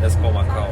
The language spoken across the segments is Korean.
Let's go Macau.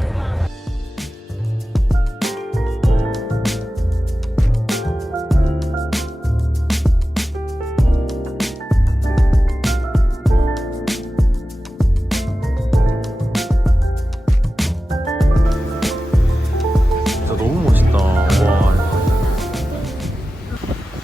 진짜 너무 멋있다. 와.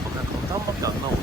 그냥 감탄밖에 안 나오네.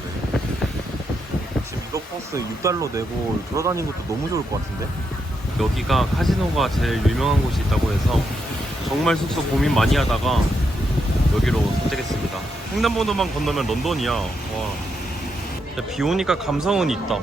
지금 이거 버스 6달러 내고 돌아다니는 것도 너무 좋을 것 같은데? 여기가 카지노가 제일 유명한 곳이 있다고 해서 정말 숙소 고민 많이 하다가 여기로 선택했습니다. 횡단보도만 건너면 런던이야. 와. 비 오니까 감성은 있다.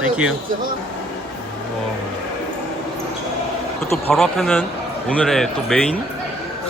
땡큐. 와. 그또 바로 앞에는 오늘의 또 메인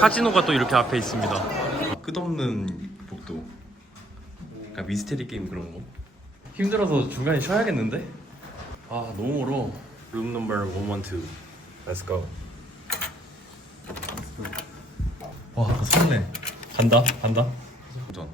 카지노가 또 이렇게 앞에 있습니다. 끝없는 복도. 약간 미스테리 게임 그런 거. 힘들어서 중간에 쉬어야겠는데? 아 너무 멀어. 룸 넘버 112. Let's go. 와 설레. 간다 간다. 도전.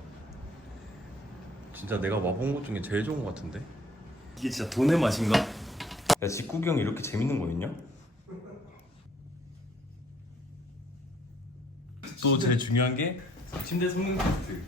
진짜 내가 와본 곳 중에 제일 좋은 것 같은데? 이게 진짜 돈의 맛인가? 야 직구경 이렇게 재밌는 거 있냐? 또 제일 중요한 게 침대 성능 테스트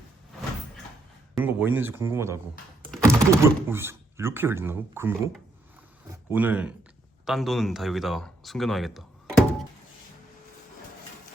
이런 거 뭐 있는지 궁금하다고 어 뭐야 오, 씨, 이렇게 열린다고? 금고? 오늘 딴 돈은 다 여기다 숨겨놔야겠다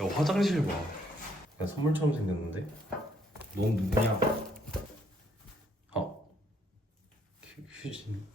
야 화장실 봐 야, 선물처럼 생겼는데? 넌 누구냐? 어 휴- 휴진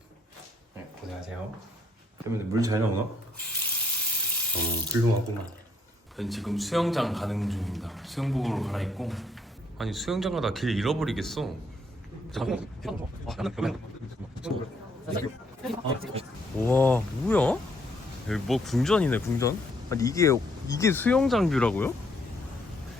네, 고생하세요 때문에 물잘 나오나? 어 훌륭하구만 저는 지금 수영장 가는 중입니다. 수영복으로 갈아입고 아니 수영장 가다 길 잃어버리겠어. 와 뭐야? 여기 뭐 궁전이네 궁전? 아니 이게 이게 수영장 뷰라고요?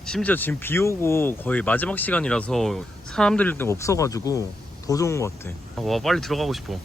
심지어 지금 비 오고 거의 마지막 시간이라서 사람들이 없어가지고 더 좋은 것 같아. 아, 와 빨리 들어가고 싶어.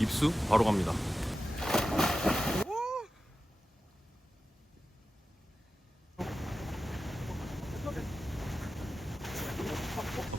입수 바로 갑니다.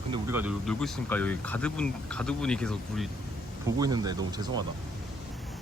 근데 우리가 놀, 놀고 있으니까 여기 가드분 가드분이 계속 우리 보고 있는데 너무 죄송하다.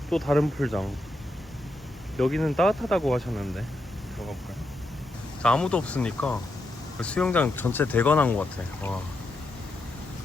또 다른 풀장. 여기는 따뜻하다고 하셨는데 들어가 볼까요? 자, 아무도 없으니까 그 수영장 전체 대관한 것 같아. 와.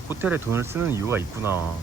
호텔에 돈을 쓰는 이유가 있구나.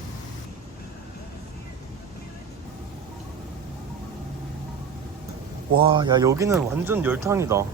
와, 야 여기는 완전 열탕이다.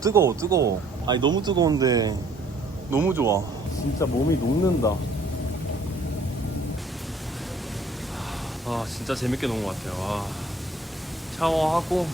뜨거워, 뜨거워. 아니 너무 뜨거운데 너무 좋아. 진짜 몸이 녹는다. 아, 진짜 재밌게 논 것 같아요. 아, 샤워하고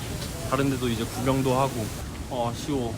다른 데도 이제 구경도 하고. 아, 아쉬워.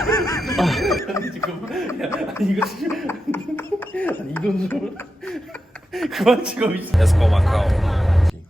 아니 지금 아니 이거 아니 이건 좀 그만 찍어 미친 Let's go Macau.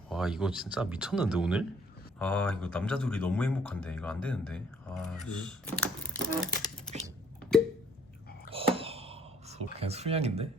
와 이거 진짜 미쳤는데 오늘? 아 이거 남자 둘이 너무 행복한데 이거 안 되는데. 아 씨. 소- 그냥 술향인데?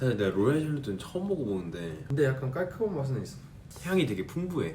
사실 내가 로얄 샬롯은 처음 먹어보는데 근데 약간 깔끔한 맛은 있어 향이 되게 풍부해.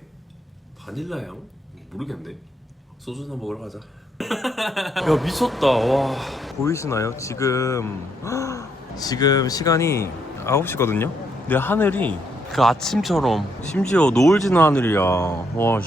바닐라 향? 모르겠네. 소주나 먹으러 가자. 야 미쳤다. 와 보이시나요? 지금 지금 시간이 9시거든요. 근데 하늘이 그 아침처럼 심지어 노을 지는 하늘이야. 와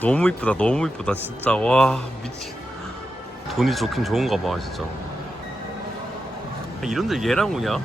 너무 이쁘다. 너무 이쁘다. 진짜 와 미치. 돈이 좋긴 좋은가 봐 진짜. 야, 이런데 얘랑 오냐?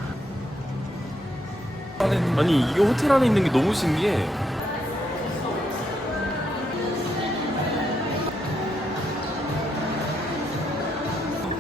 아니 이게 호텔 안에 있는 게 너무 신기해.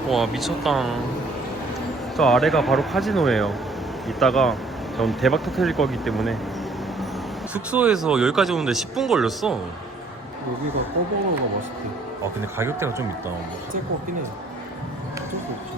와 미쳤다. 저 아래가 바로 카지노예요. 이따가 전 대박 터트릴 거기 때문에 숙소에서 여기까지 오는데 10분 걸렸어. 여기가 꼬봉어가 맛있대 아 근데 가격대가 좀 있다. 셀것 같긴 해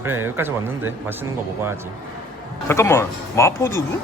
그래 여기까지 왔는데 맛있는 거 먹어야지. 잠깐만 마포두부?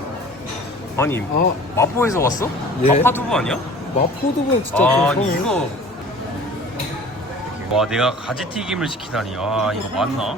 아니 아 마포에서 왔어? 예. 마파두부 아니야? 마포두부는 진짜 아좀 성해. 이거 와 내가 가지튀김을 시키다니 아 이거 맞나?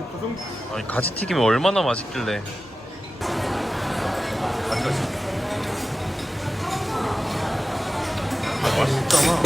아니 가지튀김이 얼마나 맛있길래 아 맛있잖아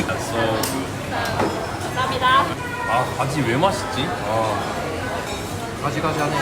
감사합니다. 아 가지 왜 맛있지? 아 가지가지 하네.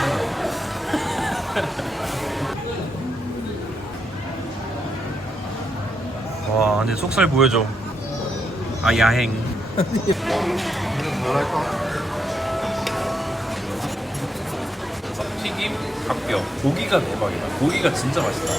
와, 근데 속살 보여줘. 아, 야행. 뭐랄까? 튀김, 닭뼈. 고기가 대박이다. 고기가 진짜 맛있다.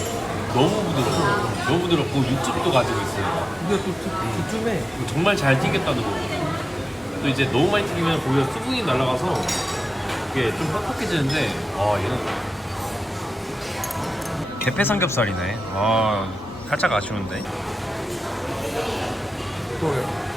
너무 부드러워. 너무 부드럽고 육즙도 가지고 있어요. 근데 또 두- 두툼해. 정말 잘 튀겼다는 거. 또 이제 너무 많이 튀기면 고기가 수분이 날아가서 이게 좀 퍽퍽해지는데 아 얘는 개패 삼겹살이네. 아 살짝 아쉬운데. 또요.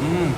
음.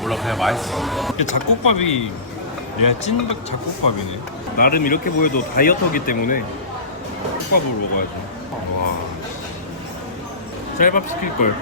몰라 그냥 맛있어. 잡곡밥이 얘찐 잡곡밥이네. 나름 이렇게 보여도 다이어터기 때문에 국밥으로 먹어야지. 와. 쌀밥 시킬 걸.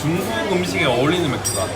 중국 음식에 어울리는 맥주다.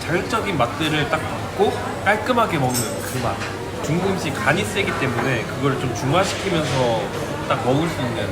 자극적인 맛들을 딱 받고 깔끔하게 먹는 그 맛. 중국 음식 간이 세기 때문에 그걸 좀 중화시키면서 딱 먹을 수 있는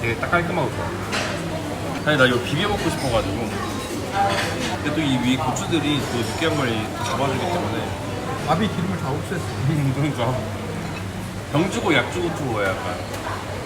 되게 딱 깔끔하고 좋아. 아니 나 이거 비벼 먹고 싶어가지고. 근데 또 이 위에 고추들이 또 느끼한 걸 잡아주기 때문에. 밥이 기름을 다 흡수했어. 그러니까 병 주고 약 주고 주고 약간.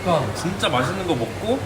그러니까 진짜 맛있는 거 먹고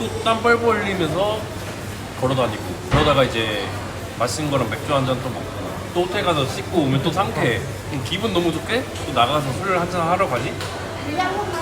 또 땀 뻘뻘 흘리면서 걸어 다니고 그러다가 이제 맛있는 거랑 맥주 한 잔 또 먹고 또 호텔 가서 씻고 오면 또 상쾌해 그럼 기분 너무 좋게 또 나가서 술을 한잔 하러 가지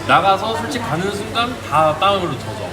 나가서 솔직히 가는 순간 다 땀으로 젖어.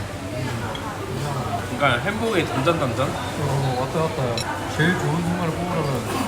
그러니까 행복의 단짠단짠 어, 왔다 갔다. 제일 좋은 순간을 뽑으려면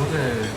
어제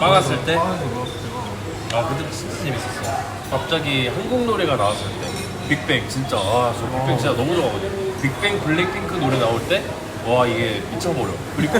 빠갔을 때? 빠가서 놀았을 때가 아 그때 진짜 재밌었어. 갑자기 한국 노래가 나왔을 때. 빅뱅 진짜. 아저 빅뱅 진짜 너무 좋아하거든 빅뱅 블랙핑크 노래 나올 때? 와 이게 미쳐버려. 그리고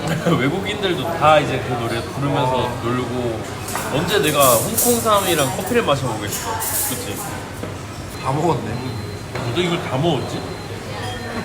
외국인들도 다 이제 그 노래 부르면서 놀고 언제 내가 홍콩 사람이랑 커피를 마셔보겠어 그치? 다 먹었네. 너도 이걸 다 먹었지?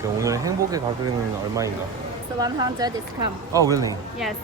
오늘 행복의 가격은 얼마인가? It's 100 discount. 아 윌링 Yes.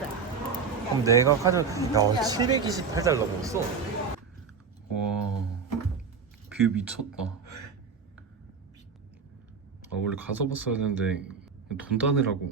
그럼 내가 가져 야 728달러 먹었어 와 뷰 미쳤다 아 원래 가서 봤어야 했는데 돈 따느라고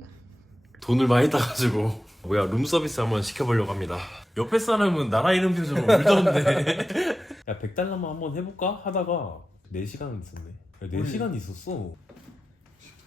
돈을 많이 따가지고 뭐야 룸서비스 한번 시켜보려고 합니다 옆에 사람은 나라 이름 표정 울던데 야 100달러만 한번 해볼까? 하다가 4시간 있었네 야, 4시간 있었어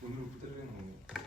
돈을 부대는 거.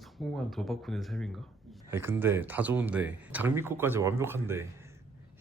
성공한 도박꾼의 삶인가? 아니 근데 다 좋은데 장미꽃까지 완벽한데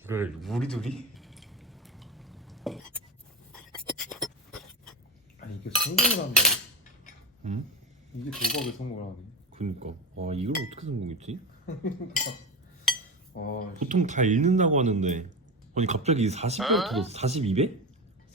이걸 우리 둘이? 아니 이게 성공을 한다. 응? 이게 도박에 성공을 하네. 그니까. 와 이걸 어떻게 성공했지? 아, 보통 다 읽는다고 하는데. 아니 갑자기 40배 터졌어. 42배?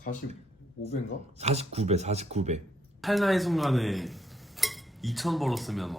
45배인가? 49배 49배. 탈나의 순간에 2천 벌었으면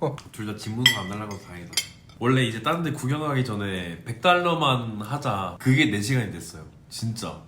와둘 다 집문서 안 날라가서 다행이다. 원래 이제 다른 데 구경하기 전에 100달러만 하자. 그게 4시간이 됐어요. 진짜.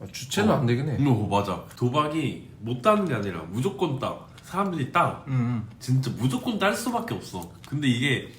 아, 주체는 안 되긴 해. 어 맞아. 도박이 못 따는 게 아니라 무조건 따 사람들이 따 응. 진짜 무조건 딸 수밖에 없어 근데 이게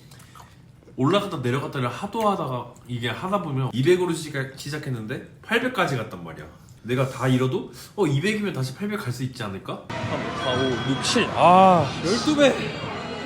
올라갔다 내려갔다를 하도 하다가 이게 하다 보면 200으로 시작, 시작 했는데 800까지 갔단 말이야 내가 다 잃어도 어 200이면 다시 800 갈 수 있지 않을까? 3, 4, 5, 6, 7 아 12배!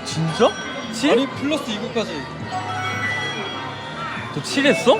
진짜? 7? 아니 플러스 이거까지 너 7 했어?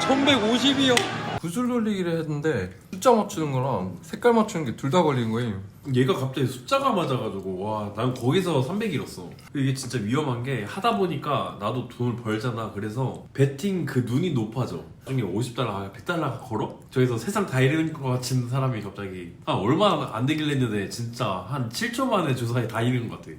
1150이요 구슬 돌리기를 했는데 숫자 맞추는 거랑 색깔 맞추는 게 둘 다 걸리는 거예요. 얘가 갑자기 숫자가 맞아가지고 와 난 거기서 300 잃었어. 이게 진짜 위험한 게 하다 보니까 나도 돈을 벌잖아. 그래서 베팅 그 눈이 높아져. 나중에 50달러 100달러 걸어? 저기서 세상 다 잃은 것 같은 사람이 갑자기 아 얼마 안 되길래 했는데 진짜 한 7초 만에 주사에 다 잃은 것 같아.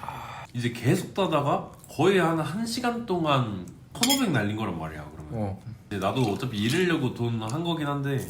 아, 이제 계속 따다가 거의 한 1시간 동안 1500 날린 거란 말이야 그러면. 어. 근데 나도 어차피 잃으려고 돈 한 거긴 한데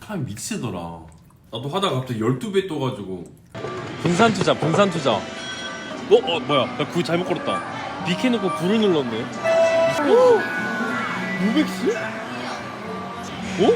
사람이 미치더라. 나도 하다가 갑자기 12배 떠가지고. 분산 투자 분산 투자. 어? 어 뭐야. 나9 잘못 걸었다. BK 놓고 9를 눌렀네. 500스? 어?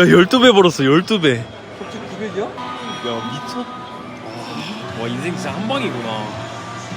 야 12배 벌었어 12배. 갑자기 900이야? 야 미쳤 와, 와 인생 진짜 한 방이구나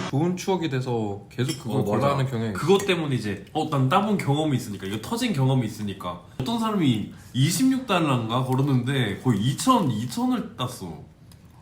좋은 추억이 돼서 계속 그걸 어, 맞아. 원하는 경향이 있어. 그것 때문에 이제 어 난 따본 경험이 있으니까 이거 터진 경험이 있으니까 어떤 사람이 26달러인가 걸었는데 거의 2천 2천을 땄어.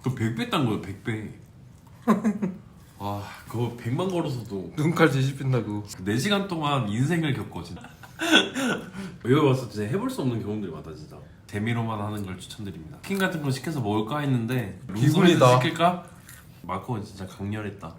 그 100배 딴 거야 100배. 와 그거 100만 걸어서도 눈깔 뒤집힌다고 4시간 동안 인생을 겪어 진짜. 여기 와서 진짜 해볼 수 없는 경험들이 많다 진짜. 재미로만 하는 걸 추천드립니다. 치킨 같은 거 시켜서 먹을까 했는데 룸서비스 기분이다. 시킬까? 마코는 진짜 강렬했다.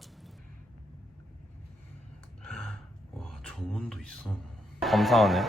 와 정원도 있어. 감사하네.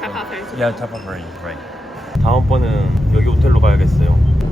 자파벨. 야 자파브레인 right. 다음번은 여기 호텔로 가야겠어요.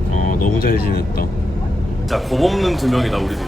어 너무 잘 지냈다. 자 겁없는 두 명이다 우리도.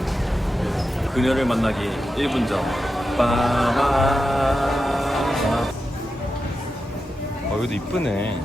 그녀를 만나기 1분 전. 빠바. 어 여기도 이쁘네.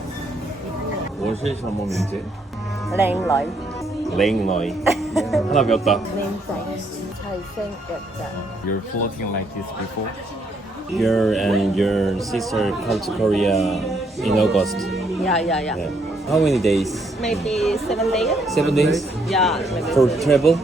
我是什么名字？靚女，靚女。하나 배웠다. 靚仔， I think that uh, You're floating like this before? Your and your sister come to Korea in August. yeah, yeah, yeah, Yeah. How many days? Maybe seven days. Seven days Yeah. Maybe for travel?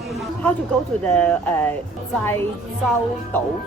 how to go to the uh, Zaizhou Do.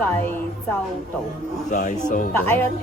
Zaizhou Dou. Do. Zaizhou. island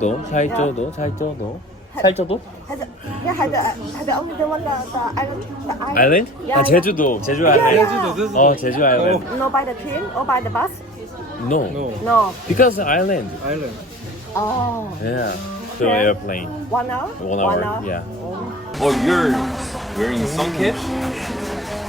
Do. Zaizhou. Zaizhou. Do. 사이저도? Has it, yeah, has the, has the only the one the, the island. The island. 아일랜드? 아 제주도. 제주 아일랜드. 제주도, 어 제주 아일랜드. No, by the train or by the bus? No. No. Because island. Oh. Yeah. So Okay. airplane. One hour. One hour, yeah. Oh. Oh, you're wearing sun cap?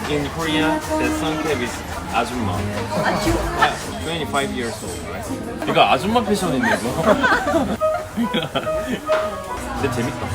In Korea, the sun cap is 아줌마. Yeah, 25 years old, right? 이거 아줌마 패션인데 이거. 근데 재밌다.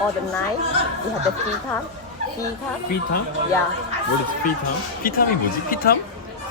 Or the night, you have the tea time. Tea time. 피탐? Yeah. What is 피탐? 피탐이 뭐지? 피탐?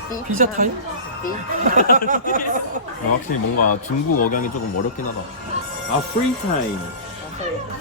Tea 피자 time. 타임? Tea. 아, 확실히 뭔가 중국 억양이 조금 어렵긴 하다. 아, free time.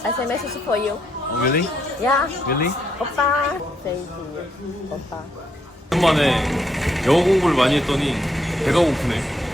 I send message for you. Really? Yeah. Really? 오빠. Say to you. 오빠. 오랜만에 영어 공부를 많이 했더니 배가 고프네.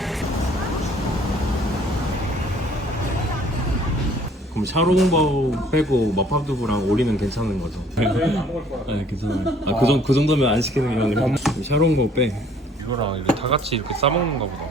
그럼 샤로 공부 빼고 마파두부랑 오리는 괜찮은 거죠? 네, 괜찮아요. 아, 그, 정, 그 정도면 안 시키는 게 아니라 샤로 공부 빼. 이거랑 이렇게 다 같이 이렇게 싸먹는가 보다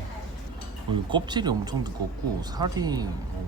어, 껍질이 엄청 두껍고 살이 어,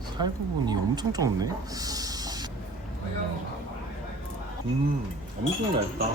살 부분이 엄청 적네. 음, 엄청 얇다.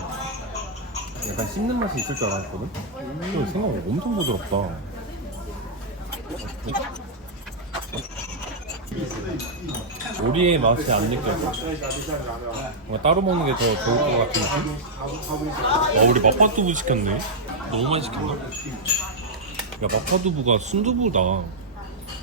약간 씹는 맛이 있을 줄 알았거든. 근데 생각보다 엄청 부드럽다. 오리의 맛이 안 느껴져. 뭔가 따로 먹는 게 더 좋을 것 같은 느낌? 아, 우리 마파두부 시켰네. 너무 많이 시켰나? 야 마파두부가 순두부다.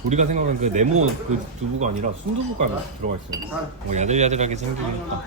우리가 생각하는 그 네모 그 두부가 아니라 순두부가 들어가 있어요. 뭐 야들야들하게 생기긴 했다.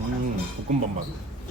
음 볶음밥 맛.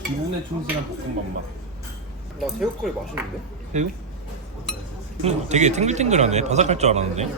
기본에 충실한 볶음밥 맛. 나 새우curry 맛있는데? 새우? 음, 되게 탱글탱글하네. 바삭할 줄 알았는데.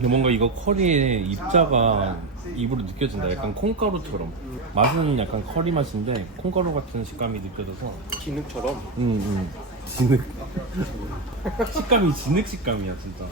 근데 뭔가 이거 커리의 입자가 입으로 느껴진다. 약간 콩가루처럼. 맛은 약간 커리 맛인데 콩가루 같은 식감이 느껴져서 진흙처럼 응, 응. 진흙. 식감이 진흙 식감이야, 진짜.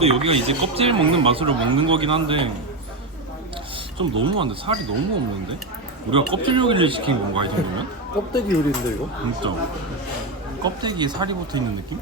또 여기가 이제 껍질 먹는 맛으로 먹는 거긴 한데 좀 너무한데 살이 너무 없는데? 우리가 껍질 요리를 시킨 건가 이 정도면? 껍데기 요리인데 이거? 진짜. 껍데기에 살이 붙어 있는 느낌?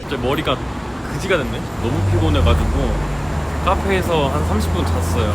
진짜 머리가 그지가 됐네. 너무 피곤해가지고 카페에서 한 30분 잤어요.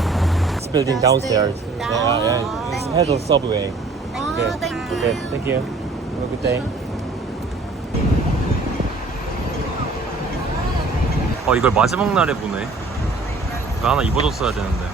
It's building downstairs. Yeah, yeah. It's head of subway. Okay. Okay. Thank you. Have a good day. 어 이걸 마지막 날에 보네. 이거 하나 입어줬어야 되는데.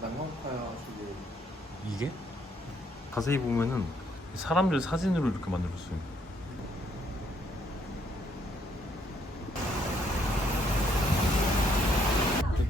난강파야 저기 이게? 자세히 보면은 사람들 사진으로 이렇게 만들었어요.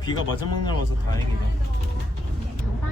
비가 마지막 날 와서 다행이다.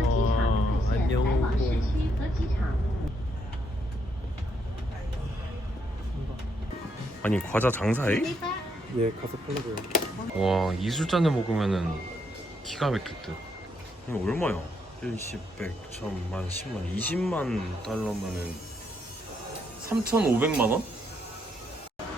와, 안녕. 아니 과자 장사해? 얘 가서 팔려고요 와, 이 숫자를 먹으면은 기가 막힐 듯. 이거 얼마야? 1, 10, 100, 1000만, 10만, 20만 달러면은 3,500만 원?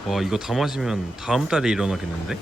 와 이거 다 마시면 다음 달에 일어나겠는데?